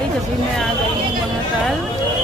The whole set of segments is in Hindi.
गाइस अभी मैं आ गई हूँ महाकाल हैं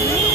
हैं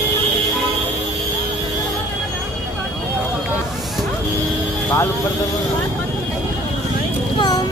बाल ऊपर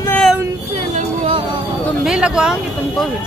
मैं उनसे लगवा तुम भी लगवाऊँगी तुमको भी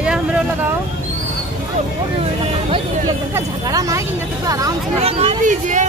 भैया हमरो लगाओ। झगड़ा ना है कि आराम से लगा दीजिए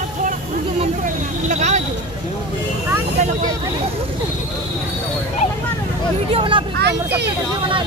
वीडियो बना वीडियो बना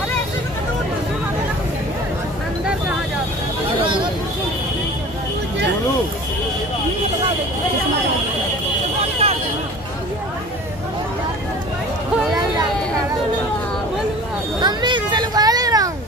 अरे ऐसे भी अंदर कहाँ जाओ मम्मी इनसे लगा ले रहा हूँ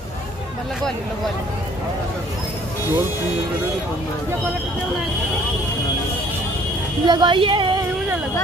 लगाइए मुझे लगा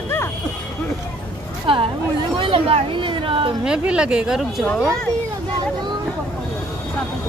हाँ, मुझे कोई लगा ही नहीं रहा। तुम्हें भी लगेगा रुक जाओ।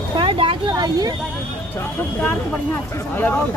थोड़ा डार्क लगाइए तो डार्क बढ़िया अच्छे से और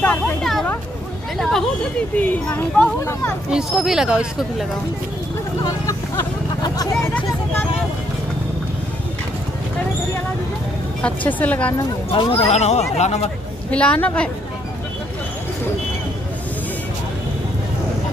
डार्क बहुत दीदी। बहुत इसको भी लगाओ इसको भी लगाओ। लगाओ अच्छे से लगाना। है हलाना हो हलाना मत। हिलाना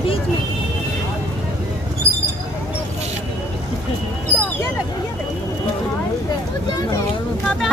देखो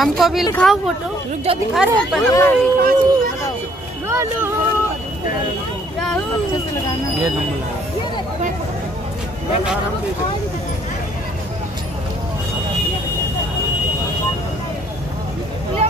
हमको भी दिखाओ फ़ोटो। रुक जाओ दिखा रहे हैं अच्छे से लगाना। ये नंबर ले माता जी ये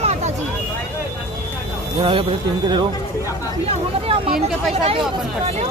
आगे पहले तीन के दे दो। तीन के पैसा दो अपन से।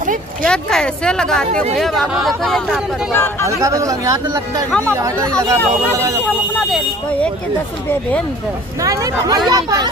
अरे ये कैसे लगाते हो भैया बाबू देखो ये लापरवाह हल्का तो यहाँ तो लगता है का ही लगा दो लगा। हम अपना दे तो एक के दस रुपए दे नहीं नहीं भैया पास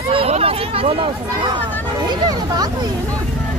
बोलो वही तो ये बात हुई है ना।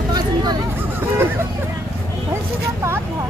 पाँच क्या बात है।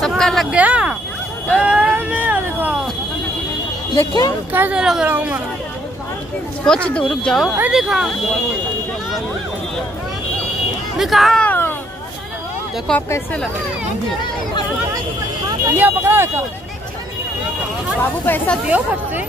सबका लग गया? देखे? कैसे लग रहा हूँ मैं? कुछ दूर रुक जाओ। अरे दिखाओ दिखाओ देखो आप कैसे लग रहे हो। लिया पकड़ा बाबू पैसा दियो से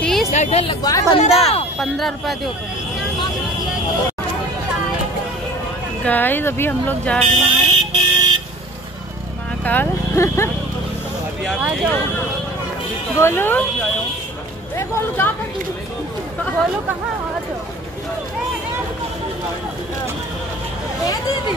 तीस पंद्रह पंद्रह रुपया दो गाइस अभी हम लोग जा रहे हैं महाकाल। आ जाओ। बोलो। बोलो बोलो कहाँ आ जाओ। दीदी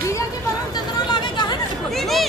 जीजा के बारे में चंद्रमा लागे कहाँ है ना दीदी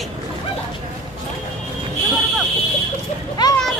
ए यार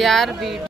यार बीट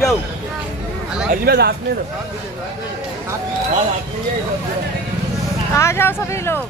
जाओ। अजमेर हाथ में आ जाओ सभी लोग।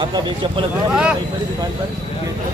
आपका बेच चप्पल पर दुकान पर। गेट के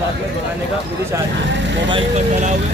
में पूरी चार्ज मोबाइल पर चला हुआ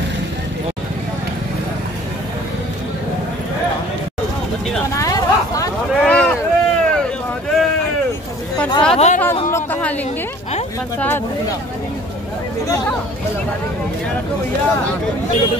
प्रसाद प्रसाद हम लोग कहाँ लेंगे? प्रसाद। तो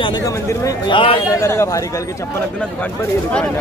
जाने का मंदिर में करेगा भारी कल के चप्पल रख देना दुकान पर ये दुकान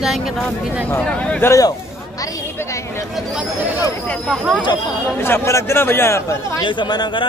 जाएँगे तो हम भी जाएँगे इधर जाओ चप्पल रख देना भैया, यहाँ पर। ये सामान करा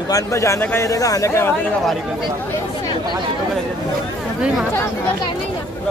दुकान पर जाने का ये देगा आने का यहाँ देगा भारी कर देगा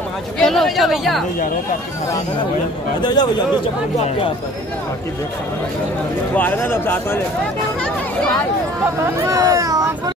पाँच रुपये का चलो चलो भैया।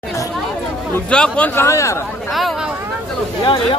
तो रुक जाओ कौन कहाँ जा रहा है?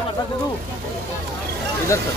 बता इधर से।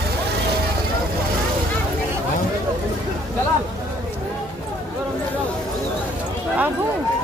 है।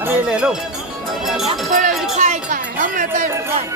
अरे ले लो थोड़ा दिखाए का है हम ऐसा दिखाए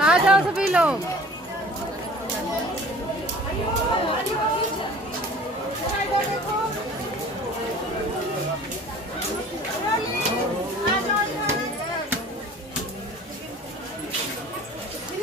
आ जाओ सभी लोग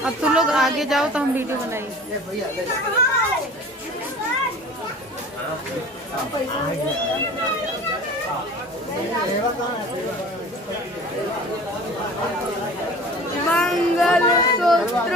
अब तुम लोग आगे जाओ तो हम वीडियो बनाएँगे। मंगल सूत्र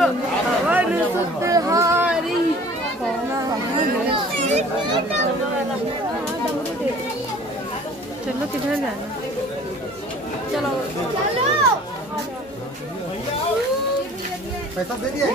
वन सूत्रहारी चलो किधर जाना? चलो। पैसा दे दिया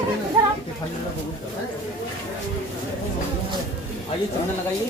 आइए चंदन लगाइए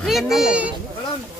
प्रीति।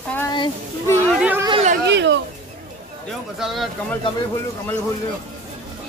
हाय। वीडियो में लगी हो। देखो मसाला कमल कमल फूल लो कमल फूल लो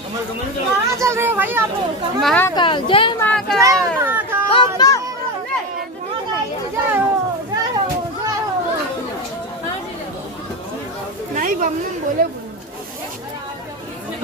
कमल कमल कहाँ चल रहे हो भाई आप लोग? महाकाल जय महाकाल। जय हो जय हो जय हो नहीं बम बम बोले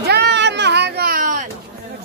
जय महाकाल सही तुम्हारा लड़का हुआ कहाँ हाँ लड़का ना ना सुना है पाँच तारीख का खुली फोटोग्राफर वैसा पाँच तारीख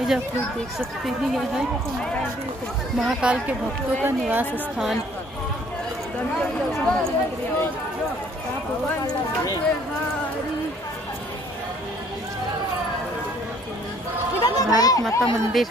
गाइस आप लोग देख सकते हैं, यह है महाकाल के भक्तों का निवास स्थान। भारत माता मंदिर।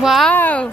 वाव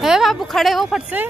है बाबू, खड़े हो फट से।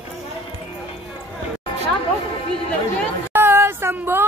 शंभो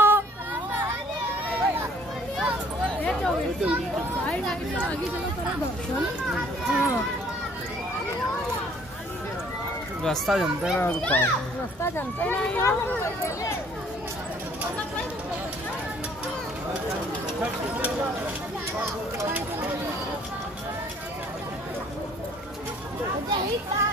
रास्ता जानते हैं ना रुका रास्ता जानते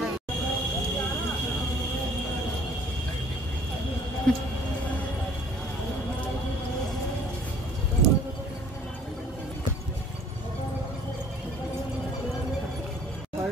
हैं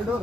तो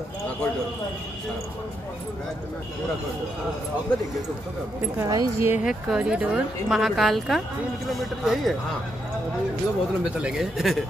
गाइस ये है कॉरिडोर महाकाल का। तीन किलोमीटर यही है? तो बहुत लंबे चलेंगे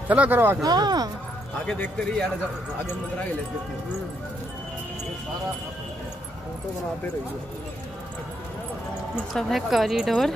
चलो करो आगे। हाँ। आगे देखते रहिए यार आगे मंदिर आगे लेते फ़ोटो बनाते रहिए। सब है कॉरिडोर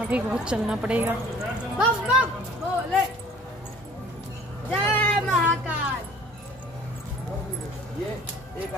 अभी बहुत चलना पड़ेगा। बम बम बोले।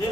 ये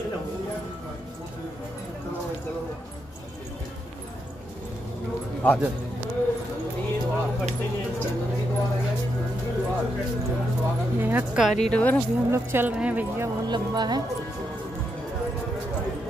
है कॉरिडोर अभी हम लोग चल रहे हैं भैया बहुत लंबा है।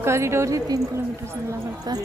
कॉरिडोर ही तीन किलोमीटर चलना पड़ता है।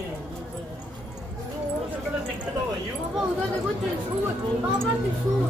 उधर देखो त्रिशूल त्रिशूल।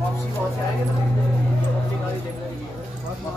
वापसी ये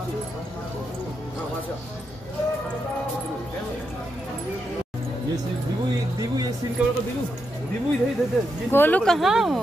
दिबू दिबू ये सीन कवर कर दिबू दिबू इधर इधर गोलू कहाँ हो?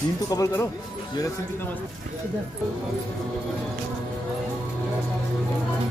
सीन तो कवर करो। ये सीन कितना मस्त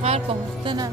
बाहर पहुँचते ना।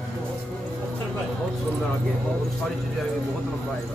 बहुत सुंदर आगे और सारी चीज़ें आएँगी बहुत लंबा आएगा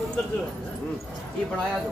ये बढ़ाया जो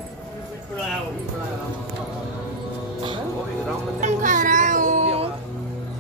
बढ़ाया वो। भी राम मंदिर कह रहा हो?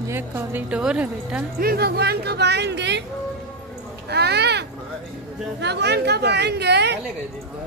ये कॉरिडोर है बेटा। भगवान कब आएँगे? हाँ? भगवान कब आएँगे?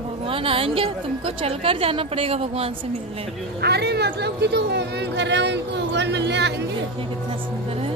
भगवान आएँगे तुमको चलकर जाना पड़ेगा भगवान से मिलने। अरे मतलब कि जो होम होम कर रहे उनको भगवान मिलने आएँगे? ये कितना सुंदर है।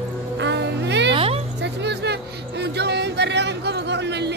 हाँ? सचमुच में जो होम कर रहे हैं उनको भगवान मिलने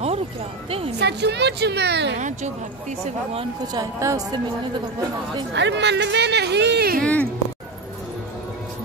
और क्या आते हैं। सचमुच में। हाँ जो भक्ति से भगवान को चाहता है उससे मिलने तो भगवान आते हैं। अरे मन में नहीं। हम्म।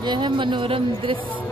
ये है मनोरम दृश्य।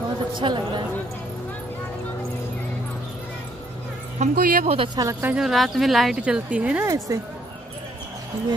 बहुत अच्छा लग रहा है। हमको ये बहुत अच्छा लगता है जो रात में लाइट जलती है ना ऐसे। ये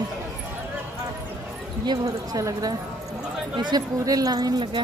ये बहुत अच्छा लग रहा है। इसे पूरे लाइन लगा।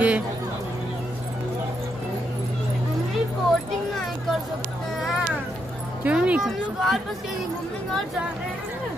ये मम्मी बोटिंग नहीं कर सकते हैं। क्यों नहीं हम कर लोग और बस कहीं घूमने घर जा रहे हैं।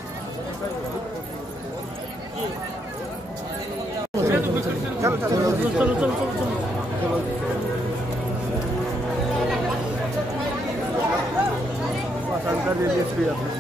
शंकर जी डीएसपी अपने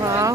वाह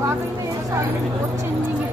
वाकई में है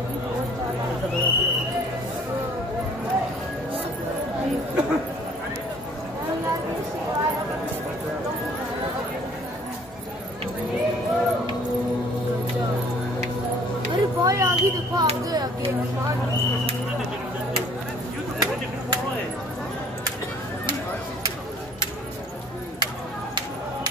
अरे भाई आगे देखो आगे आगे।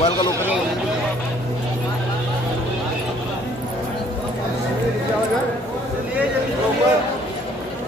मोबाइल का लौकर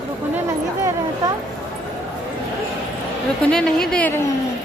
रुकने नहीं दे रहे था। रुकने नहीं दे रहे हैं।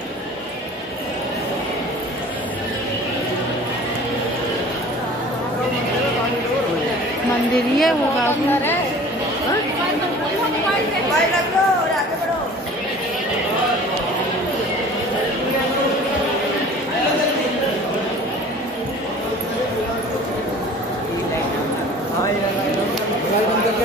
मंदिर ये होगा।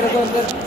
Gracias.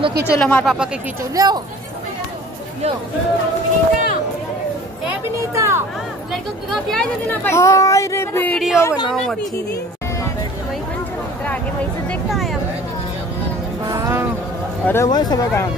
लो खींचो लो हमारे पापा के खींचो। लो लो हाय रे वीडियो बनाओ मत आगे वहीं से देखता है। अरे वही सब कहाँ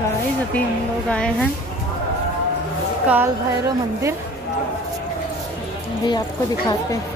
गाइस अभी हम लोग आए हैं काल भैरव मंदिर। भी आपको दिखाते हैं।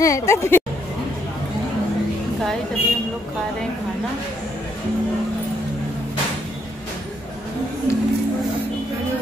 गाइस अभी हम लोग खा रहे हैं खाना।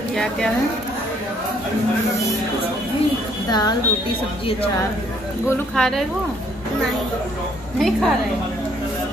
क्या क्या है? दाल रोटी सब्ज़ी अचार। गोलू खा रहे हो? नहीं। नहीं खा रहे?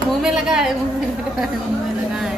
मुँह में लगा है मुँह में लगा है। मुँह में लगा है।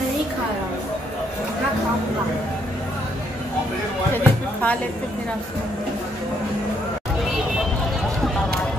नहीं खा रहा हूँ। खाऊँगा। चलिए फिर खा लेते फिर आपसे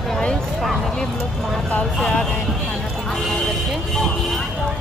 गाइस फाइनली हम लोग महाकाल से आ गए हैं खाना पीना खा करके।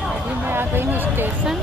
अभी मैं आ गई हूँ स्टेशन।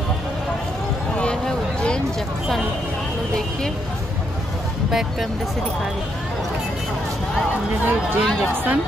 ये है उज्जैन जंक्शन। आप लोग देखिए, बैक कैमरे से दिखा रही ये है उज्जैन जंक्शन।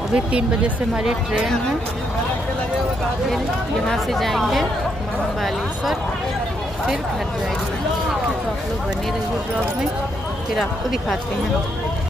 अभी तीन बजे से हमारी ट्रेन है। फिर यहाँ से जाएँगे महाबालेश्वर। फिर घर जाएँगे। तो आप लोग बने रहिए ब्लॉग में। फिर आपको दिखाते हैं।